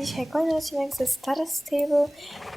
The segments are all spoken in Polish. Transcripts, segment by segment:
Dzisiaj kolejny odcinek ze Star Stable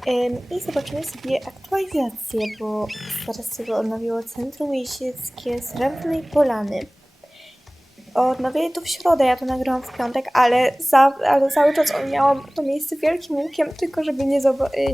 ym, i zobaczymy sobie aktualizację, bo Star Stable odnowiło Centrum Jeździeckie Srebrnej Polany. Odnowili to w środę, ja to nagrałam w piątek, ale, za, ale cały czas miałam to miejsce wielkim łukiem, tylko żeby nie,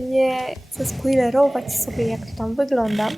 nie zaspoilerować sobie jak to tam wygląda.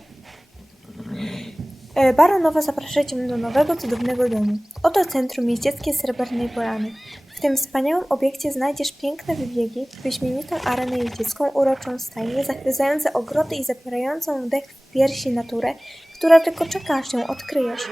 E, Baronowa zaprasza Cię do nowego, cudownego domu. Oto centrum jeździeckie Srebrnej Polany. Tym wspaniałym obiekcie znajdziesz piękne wybiegi, wyśmienitą arenę jeździecką, uroczą stajnię, zachwycające ogrody i zapierającą wdech w piersi naturę, która tylko czeka, ją odkryjesz.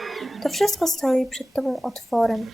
To wszystko stoi przed Tobą otworem.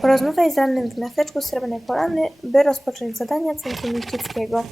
Porozmawiaj z rannym w miasteczku Srebrnej Polany, by rozpocząć zadania Centrum Jeździeckiego.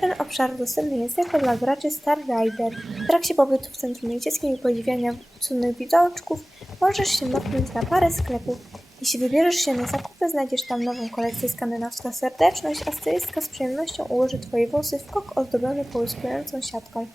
Ten obszar dostępny jest tylko dla graczy Star Rider. W trakcie pobytu w Centrum Jeździeckim i podziwiania cudnych widoczków możesz się natknąć na parę sklepów. Jeśli wybierzesz się na zakupy, znajdziesz tam nową kolekcję skandynawska serdeczność, a stylistka z przyjemnością ułoży Twoje włosy w kok ozdobiony połyskującą siatką.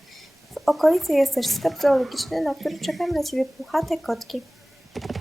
W okolicy jest też sklep zoologiczny, na który czekają na Ciebie puchate kotki.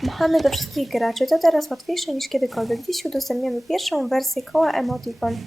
Machamy do wszystkich graczy. To teraz łatwiejsze niż kiedykolwiek. Dziś udostępniamy pierwszą wersję koła Emoticon.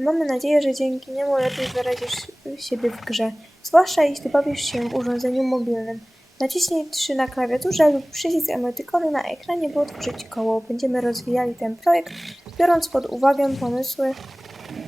Mamy nadzieję, że dzięki niemu lepiej wyrazisz siebie w grze, zwłaszcza jeśli bawisz się w urządzeniu mobilnym. Naciśnij 3 na klawiaturze lub przycisk emotikonu na ekranie, by otworzyć koło. Będziemy rozwijali ten projekt, biorąc pod uwagę pomysły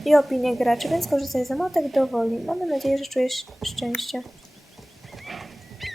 i opinie graczy, więc korzystaj z emotek dowoli. Mamy nadzieję, że czujesz szczęście.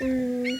Mm.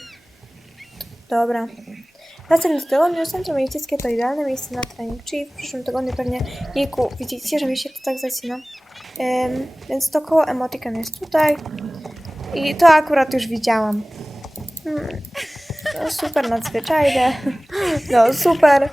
Dobra. W następnym tygodniu Centrum Jeździeckie to idealne miejsce na trening, czyli w przyszłym tygodniu pewnie, jejku, widzicie, że mi się to tak zacina. Ym, więc to koło emotikon jest tutaj i to akurat już widziałam. Hmm. No, super nadzwyczajne. No super.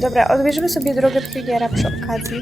Dobra, odbierzemy sobie drogę Triggera przy okazji.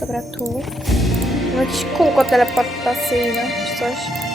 Dobra, tu. Mam jakieś kółko teleportacyjne czy coś.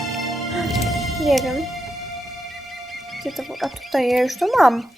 Gdzie to... A tutaj ja już to mam.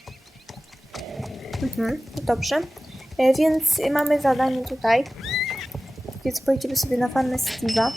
Mhm, dobrze. E, więc mamy zadanie tutaj. Więc pojedziemy sobie na farmę Steve'a.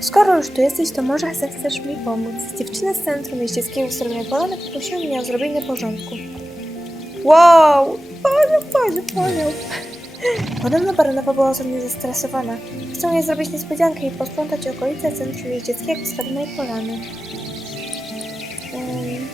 Skoro już tu jesteś, to może zechcesz mi pomóc. Dziewczyna z centrum jeździeckiego w stronie Polany poprosiła mnie o zrobienie porządku. Wow! Poziom, poziom, poziom. Podobno baronowa była ogromnie zestresowana. Chcą jej zrobić niespodziankę i posprzątać okolice centrum jeździeckiego Srebrnej Polany. Um,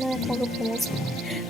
no, jak mogę pomóc?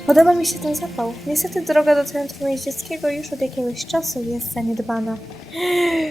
Podoba mi się ten zapał. Niestety droga do centrum jeździeckiego już od jakiegoś czasu jest zaniedbana.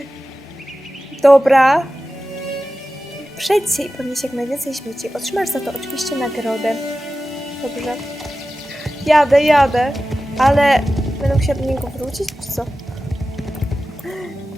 Dobra. Przejdź się i podnieś jak najwięcej śmieci. Otrzymasz za to oczywiście nagrodę. Dobrze. Jadę, jadę. Ale będę musiała do niego wrócić, czy co?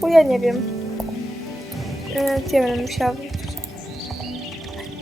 Bo ja nie wiem. E, Gdzie będę musiała wrócić?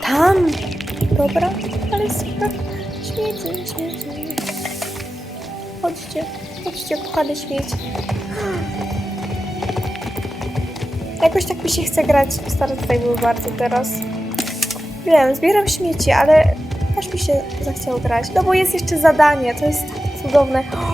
Tam! Dobra, ale super. Śmieci, śmieci. Chodźcie, chodźcie, kochane śmieci. Jakoś tak mi się chce grać w Star Stable bardzo teraz. Wiem, zbieram śmieci, ale aż mi się zachciało grać. No bo jest jeszcze zadanie, to jest tak cudowne.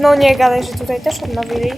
No nie gadaj, że tutaj też odnowili.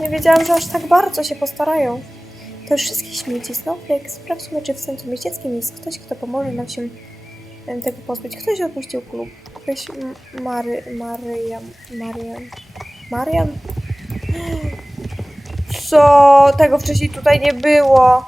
Nie wiedziałam, że aż tak bardzo się postarają. To już wszystkie śmieci. Snowflake, sprawdźmy, czy w centrum mieścieckim jest ktoś, kto pomoże nam się tego pozbyć. Ktoś opuścił klub. M- Mary... Mariam... Mariam... Mariam? Co? Tego wcześniej tutaj nie było.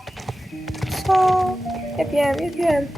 Co? Ja wiem, ja wiem.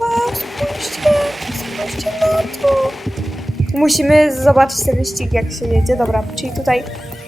Wow, spójrzcie! Spójrzcie na to! Musimy zobaczyć ten wyścig, jak się jedzie. Dobra, czyli tutaj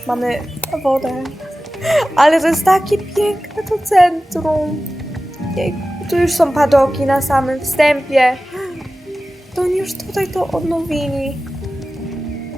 mamy wodę. Ale to jest takie piękne to centrum. Tu już są padoki na samym wstępie. To oni już tutaj to odnowili.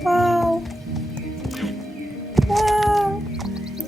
Wow. Wow.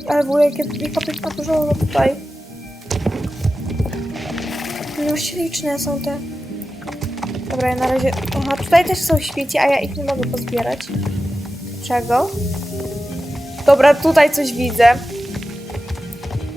Ale wujek, jaka piękna porządna tutaj. No śliczne są te. Dobra, ja na razie... Aha, tutaj też są świeci, a ja ich nie mogę pozbierać. Czego? Dobra, tutaj coś widzę.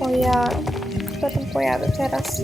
O ja... Tam pojadę teraz.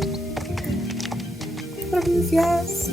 Robimy wjazd.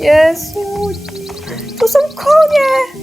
Jezu! Tu są konie!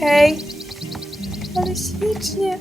Hej! Ale ślicznie.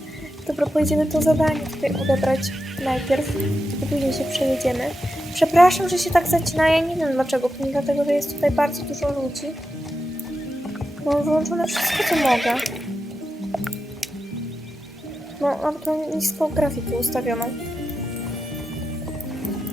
Dobra, pojedziemy to zadanie tutaj odebrać. najpierw, i później się przejedziemy. Przepraszam, że się tak zacina, ja nie wiem dlaczego, dlatego, że jest tutaj bardzo dużo ludzi. Mam wyłączone wszystko, co mogę. No, mam tą niską grafikę ustawioną.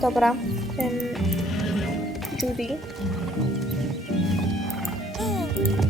Dobra. Judy.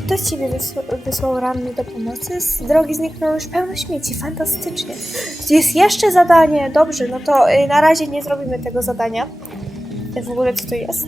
Kto z ciebie wysłał, ranny do pomocy? Z drogi zniknęło już pełno śmieci. Fantastycznie. Jest jeszcze zadanie. Dobrze, no to y, na razie nie zrobimy tego zadania. W ogóle co to jest?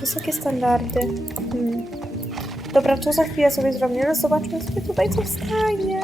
Wysokie standardy. Hmm. Dobra, to za chwilę sobie zrobimy. Zobaczmy sobie tutaj, co wstanie.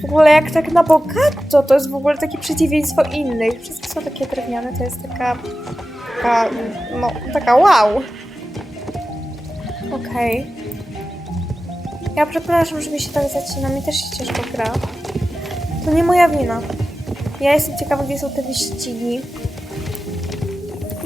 W ogóle jak tak na bogato, to jest w ogóle takie przeciwieństwo innych. Wszystkie są takie drewniane, to jest taka... Taka, no, taka wow. Okej. Ja przepraszam, że mi się tak zacina. Mi też się ciężko gra. To nie moja wina. Ja jestem ciekawa, gdzie są te wyścigi.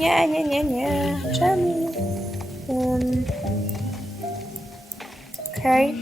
Nie, nie, nie, nie. Czemu? Um. Okej.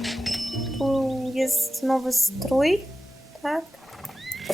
Tu jest nowy strój. Tak?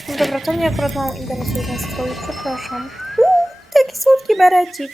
No dobra, to mnie akurat mało interesuje ten strój. Przepraszam. Uuu, taki słodki berecik.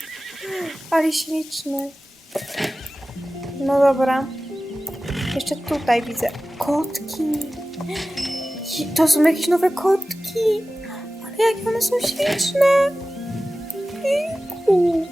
Ale śliczny. No dobra. Jeszcze tutaj widzę kotki. To są jakieś nowe kotki. Ale jakie one są śliczne. Jejku.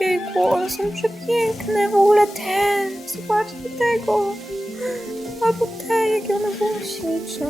Jejku, one są przepiękne. W ogóle ten. Zobaczcie tego. Albo te, jakie one były śliczne.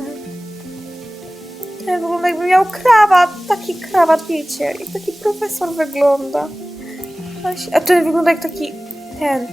Ten wygląda jakby miał krawat. Taki krawat, wiecie. Jak taki profesor wygląda. A ten wygląda jak taki ten.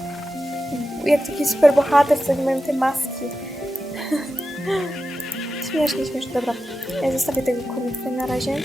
Jak taki super bohater, co mają te maski. śmiesznie, śmiesznie. Dobra, ja zostawię tego komika na razie.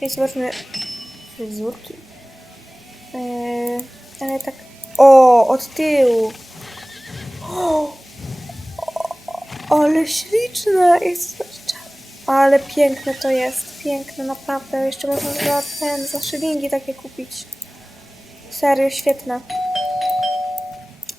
I zobaczmy fryzurki. Eee, ale tak... O, od tyłu. O, ale śliczne. Zobaczyć. Ale piękne to jest. Piękne, naprawdę. Jeszcze można za ten, za szylingi takie kupić. Serio, świetne.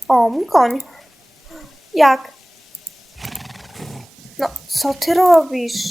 O, mój koń. Jak? No, co ty robisz?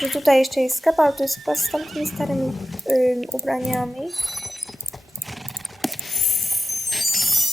Że tutaj jeszcze jest sklep, ale to jest chyba z tamtymi starymi ym, ubraniami.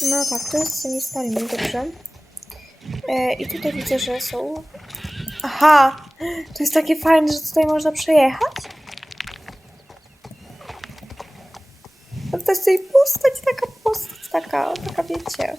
No tak, to jest z tymi starymi, dobrze. E, I tutaj widzę, że są... Aha! To jest takie fajne, że tutaj można przejechać? No to jest tutaj postać, taka postać, taka, taka wiecie,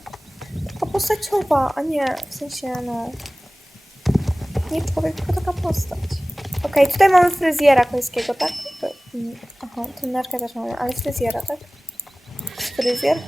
taka postaciowa, a nie, w sensie, no, nie człowiek, tylko taka postać. Okej, tutaj mamy fryzjera końskiego, tak? To- mm, Aha, też mamy, ale fryzjera, tak? Fryzjer?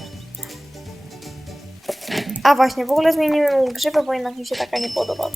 A właśnie, w ogóle zmienimy mu grzywę, bo jednak mi się taka nie podoba.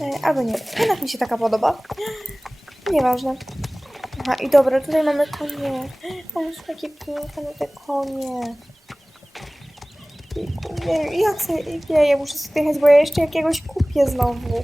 E, albo nie, jednak mi się taka podoba. Nieważne. Aha, i dobra, tutaj mamy konie. Są takie piękne, te konie. Nie, ja chcę, nie, ja muszę sobie jechać, bo ja jeszcze jakiegoś kupię znowu.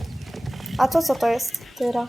A to co to jest? Tyra.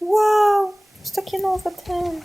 Wow! Jest takie nowe ten.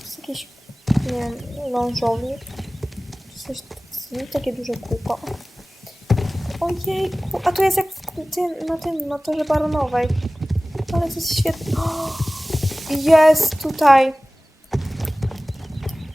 Jest jakieś, nie wiem, lążownik. Coś, takie duże kółko. Ojejku, a to jest jak w tym, na tym, na torze baronowej. Ale to jest świetne. Jest tutaj.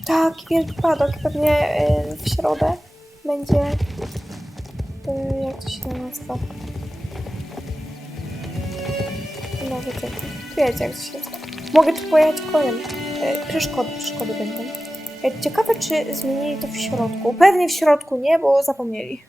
Tak, wielki padok. Pewnie y, w środę będzie. Y, jak to się nazywa? Tytuł. Wiecie, jak się. Mogę tu pojechać koniem. Y, przeszkody, przeszkody będą. Y, ciekawe, czy zmienili to w środku. Pewnie w środku nie, bo zapomnieli.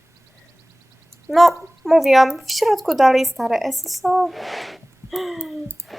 No, mówiłam, w środku dalej stare SSO.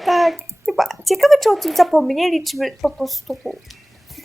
Tak, chyba. Ciekawe, czy o tym zapomnieli, czy po prostu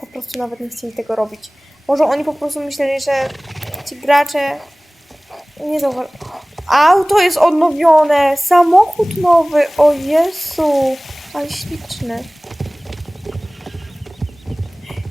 po prostu nawet nie chcieli tego robić. Może oni po prostu myśleli, że ci gracze nie zauważyli. Auto jest odnowione! Samochód nowy! O Jezu! Ale śliczny.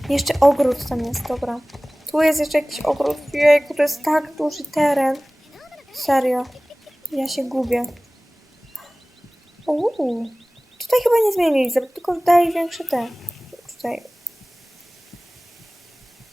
Jeszcze ogród tam jest, dobra. Tu jest jeszcze jakiś ogród. Jejku, to jest tak duży teren. Serio. Ja się gubię. Uuu. Tutaj chyba nie zmienili, tylko dali większe te. Tutaj.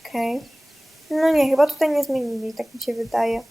Okej. No nie, chyba tutaj nie zmienili, tak mi się wydaje.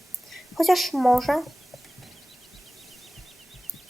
Chociaż może.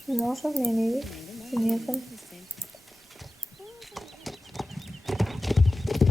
Może zmienili. Nie wiem.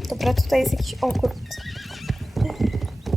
Dobra, tutaj jest jakiś ogród.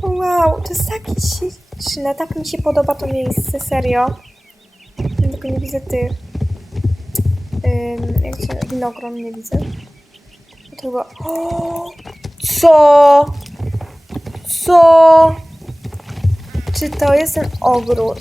Wow, to jest takie śliczne. Tak mi się podoba to miejsce, serio. Tylko nie widzę tych. Ym, jak się, winogron nie widzę. To chyba... O! Co? Co? Czy to jest ten ogród?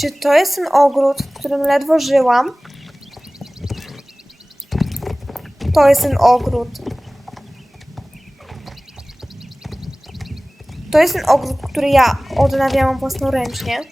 Czy to jest ten ogród, w którym ledwo żyłam? To jest ten ogród. To jest ten ogród, który ja odnawiałam własnoręcznie.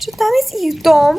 Czy tam jest ich dom?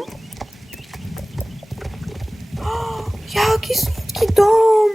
O, jaki słodki dom!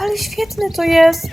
Ale świetny to jest.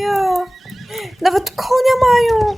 Ja. Nawet konia mają.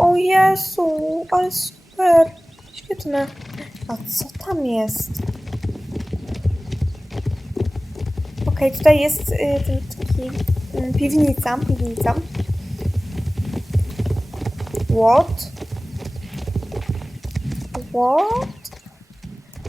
O Jezu, ale super. Świetne. A co tam jest? Okej, tutaj jest y, ten taki y, piwnica, piwnica. What? What?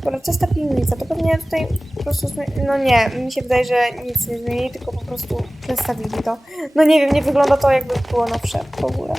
Dobra, to jest ta piwnica, to pewnie tutaj po prostu, no nie, mi się wydaje, że nic nie zmienili, tylko po prostu przestawili to. No nie wiem, nie wygląda to jakby było nowsze w ogóle.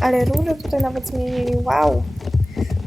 Ale róże tutaj nawet zmienili, wow.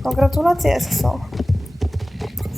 No gratulacje SSO.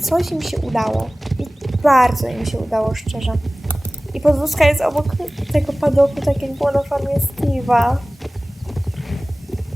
Coś im się udało. I bardzo im się udało, szczerze. I podwózka jest obok tego padoku, tak jak było na farmie Steve'a.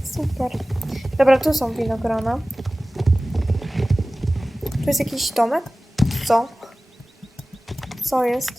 Super. Dobra, tu są winogrona. Tu jest jakiś domek? Co? Co jest?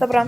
Dobra.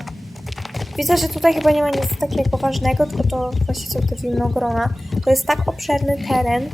Widzę, że tutaj chyba nie ma nic takiego ważnego, tylko to właśnie są te winogrona. To jest tak obszerny teren,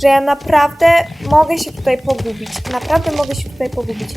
że ja naprawdę mogę się tutaj pogubić. Naprawdę mogę się tutaj pogubić.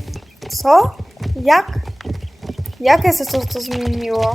Co? Jak? Jak jest to, to zmieniło?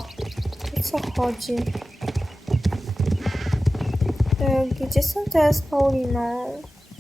O co chodzi? Y, Gdzie są te z Pauliną?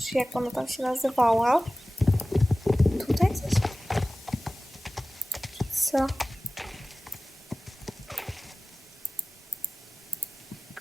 Czy jak ona tam się nazywała? Tutaj gdzieś? Co?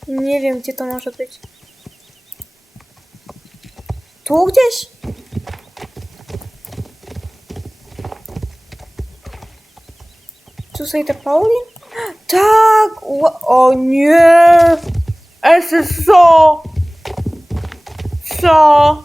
Nie wiem, gdzie to może być. Tu gdzieś? Tu sobie te Paulin? Tak! O nie! SSO! Co?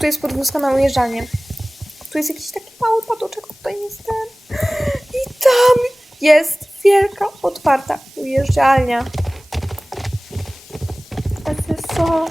Tu jest podwózka na ujeżdżalnię. Tu jest jakiś taki mały paduczek, tutaj jest ten. I tam jest wielka, otwarta ujeżdżalnia. SSO.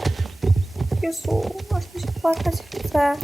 Jezu, aż mi się płakać chce.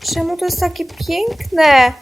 Czemu to jest takie piękne?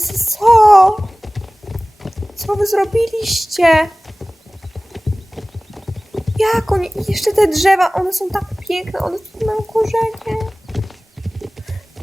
SSO! Co wy zrobiliście? Jak oni... Jeszcze te drzewa, one są tak piękne, one tu mają korzenie.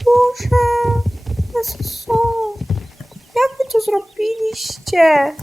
Boże! SSO! Jak wy to zrobiliście?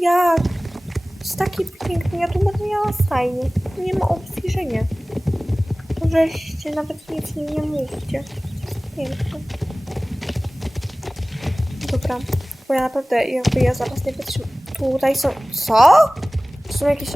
Jak? Jest takie piękne, ja tu będę miała stajnię. Nie ma opcji, że nie. Żeście nawet nic mi nie mówcie. Jest piękne. Dobra, bo ja naprawdę, jakby ja zaraz nie wytrzymam. Tutaj są... Co? Są jakieś...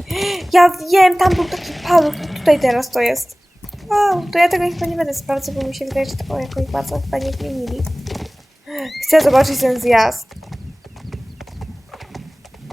Ja wiem, tam był taki paduk, tutaj teraz to jest. Wow, to ja tego chyba nie będę sprawdzać, bo mi się wydaje, że to jakoś bardzo chyba nie zmienili. Chcę zobaczyć ten zjazd.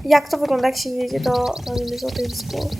Jak to wygląda, jak się jedzie do Doliny Złotych Wzgórz?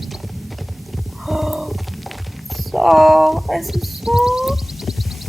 Co? SSO?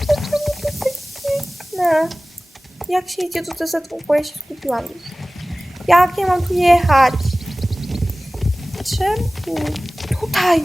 Dlaczego to jest piękne? Jak się jedzie do TZW, bo ja się skupiłam. Jak ja mam tu jechać? Czemu? Tutaj!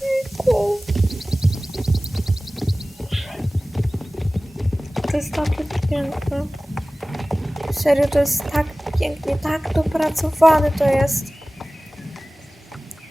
Jejku. To jest takie piękne. Serio, to jest tak pięknie, tak dopracowane to jest.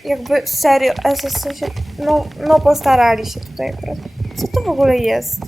Jakby serio, SS się, no, no postarali się tutaj akurat. Co to w ogóle jest?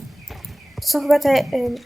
To są chyba te, ym,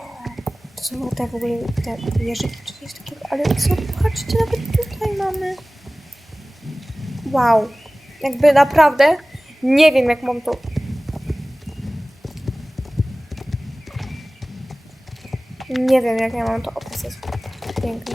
to są chyba te w ogóle te jeżyki czy coś takiego, ale co, patrzcie, nawet tutaj mamy. Wow, jakby naprawdę nie wiem jak mam to Nie wiem, jak ja mam to opisać piękne.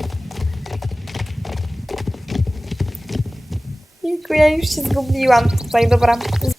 Jejku, ja już się zgubiłam tutaj, dobra.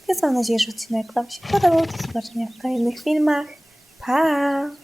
Więc mam nadzieję, że odcinek Wam się podobał. Do zobaczenia w kolejnych filmach. Pa!